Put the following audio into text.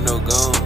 no gone.